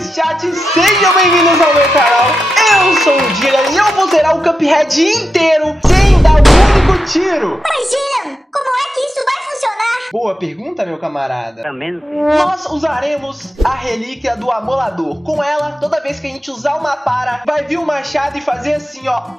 senhores, chat, sejam bem-vindos ao meu canal. Eu sou o Dylan e eu vou zerar o Cuphead inteiro sem dar um único tiro. Mas Dylan, como é que isso vai funcionar? Boa pergunta, meu camarada. Também. Nós usaremos a relíquia do amolador. Com ela, toda vez que a gente usar uma para, vai vir o machado e fazer assim, ó.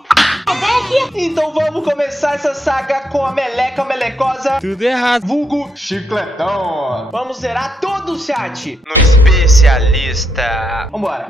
Então vamos começar essa saga com a meleca melecosa. Tudo errado. Vulgo chicletão. Vamos zerar todo o chat. No especialista. Vambora.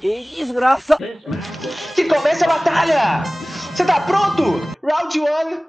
Que desgraça. Que comece a batalha. Você tá pronto? Round 1,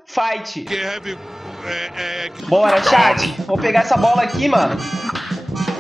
fight. Bora, chat. Vou pegar essa bola aqui, mano.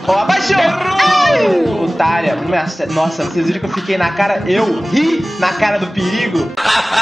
Ó, abaixou! Ai, Otária. Nossa, vocês viram que eu fiquei na cara? Eu ri na cara do perigo.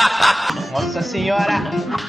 Nossa senhora.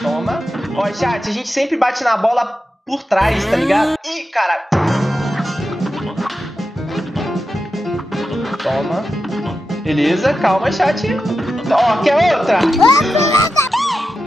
Toma. Ó, chat, a gente sempre bate na bola por trás, tá ligado? Ih, cara. Toma. Beleza, calma, chat. Ó, quer outra?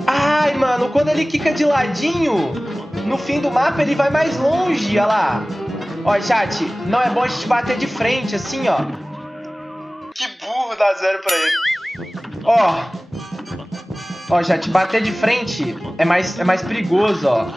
Ai, mano, quando ele quica de ladinho, no fim do mapa ele vai mais longe, olha lá. Ó, chat, não é bom a gente bater de frente, assim, ó. Que burro dá zero pra ele. Ó. Ó, chat, bater de frente é mais, é mais perigoso, ó.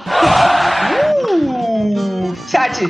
Uh! Chat,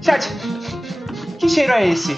chat, que cheiro é esse?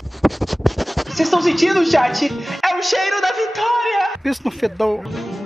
Vocês estão sentindo, chat? É o cheiro da vitória! Isso no fedor.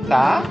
Tá?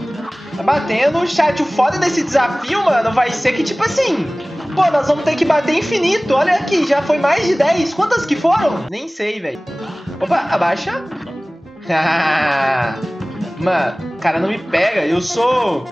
Tá batendo. Chat, o foda desse desafio, mano, vai ser que, tipo assim... Pô, nós vamos ter que bater infinito. Olha aqui, já foi mais de 10. Quantas que foram? Nem sei, velho. Opa, abaixa. mano, o cara não me pega. Eu sou...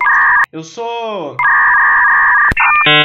Eu sou...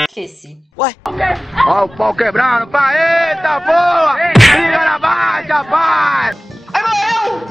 Esqueci. Ó o pau quebrando. Pá, eita boa. Liga na baixa, pai. Ai, morreu!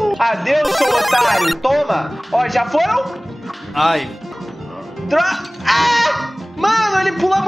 Uhul! Adeus, seu otário. Toma. Ó, já foram? Ai. Dro... Ah!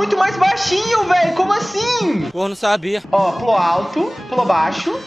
Muito mais baixinho, velho. Como assim? Porra, não sabia. Ó, pulou alto, pulou baixo,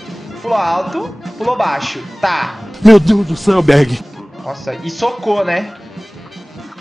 pulou alto, pulou baixo. Tá. Meu Deus do céu, Berg. Nossa, e socou, né?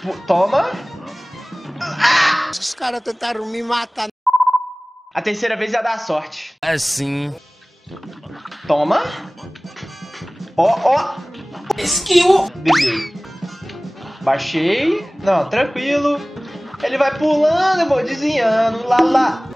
Pu- Toma. Os caras tentaram me matar. A terceira vez ia dar sorte. Assim. Toma. Ó, ó. Skill. Baixei. Não, tranquilo. Ele vai pulando, eu vou desviando. Lá, lá.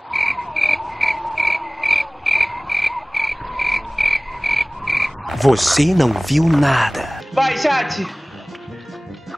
Você não viu nada. Vai, chat.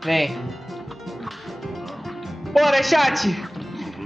Vem. Bora, chat.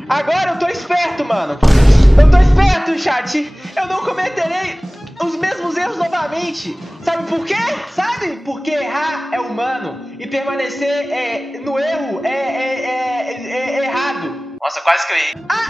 Agora eu tô esperto, mano. Eu tô esperto, chat. Eu não cometerei os mesmos erros novamente. Sabe por quê? Sabe? Porque errar é humano. E permanecer é, no erro é, é, é- é- é errado. Nossa, quase que eu errei. Ah!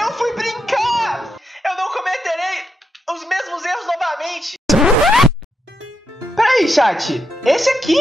Eu fui brincar! Eu não cometerei os mesmos erros novamente. Peraí, chat. Esse aqui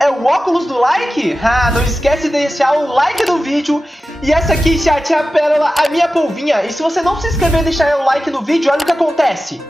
é o óculos do like? Ah, não esquece de deixar o like no vídeo. E essa aqui, chat, é a pérola, a minha polvinha. E se você não se inscrever e deixar o like no vídeo, olha o que acontece.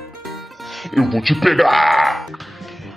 Eu vou te pegar.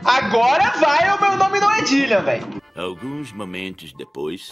Agora vai, o meu nome não é Dillian, velho. Alguns momentos depois.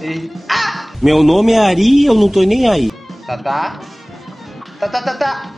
E- Ah! Meu nome é Ari e eu não tô nem aí. Tá, tá. Tá, tá, tá, tá.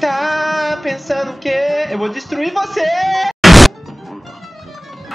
Tá pensando o quê? Eu vou destruir você!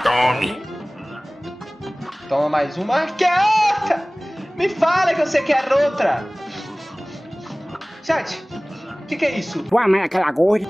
Tome. Toma mais uma. Outra? Me fala que você quer outra. Chat, o que, que é isso? Tua mãe é aquela gorda.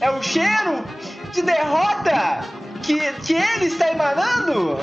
É o cheiro de derrota que, que ele está emanando?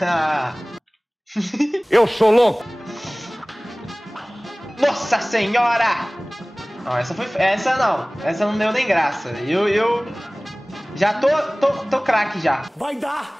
Ah. Eu sou louco. Nossa senhora! Não, essa foi. Essa não. Essa não deu nem graça. Eu. eu já tô. tô, tô craque já. Vai dar.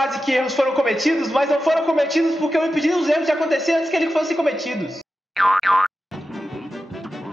Quase que erros foram cometidos, mas não foram cometidos porque eu impedi os erros de acontecer antes que eles fossem cometidos.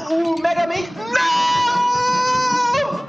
O Mega Man. Não!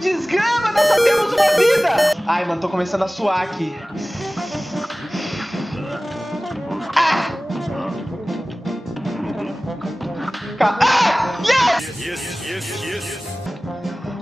Desgrama, nós só temos uma vida! Ai, mano, tô começando a suar aqui. Ah! Ah! Yes!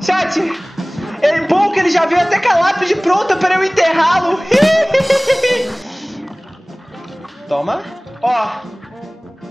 Chat! É bom que ele já veio até com a lápide pronta para eu enterrá-lo. Toma. Ó.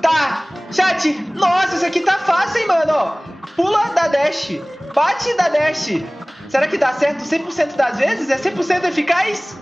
Tá. Chat. Nossa, isso aqui tá fácil, hein, mano. Ó. Pula da dash. Bate da dash. Será que dá certo 100% das vezes? É 100% eficaz?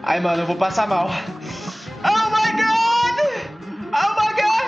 Ai, mano, eu vou passar mal. Oh my god! Oh my god!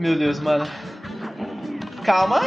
Meu Deus, mano. Calma.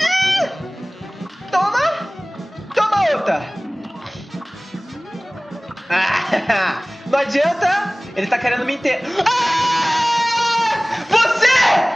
Ah! Toma! Toma outra! Ah, não adianta! Ele tá querendo me enterrar. Ah! Você!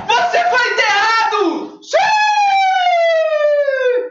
Você foi enterrado!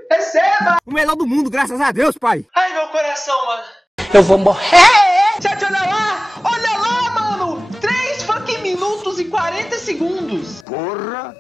Receba! O melhor do mundo, graças a Deus, pai. Ai, meu coração, mano. Eu vou morrer! Chat, olha lá! Olha lá, mano! 3 fucking minutos e 40 segundos! Porra,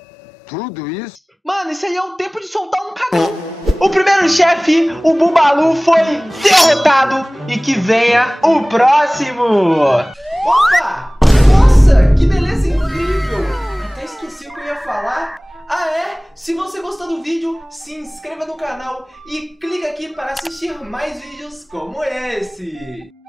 tudo isso? Mano, isso aí é o tempo de soltar um cagão. O primeiro chefe, o Bubalu, foi derrotado. E que venha o próximo. Opa! Nossa, que beleza incrível! Até esqueci o que eu ia falar. Ah é? Se você gostou do vídeo, se inscreva no canal e clica aqui para assistir mais vídeos como esse.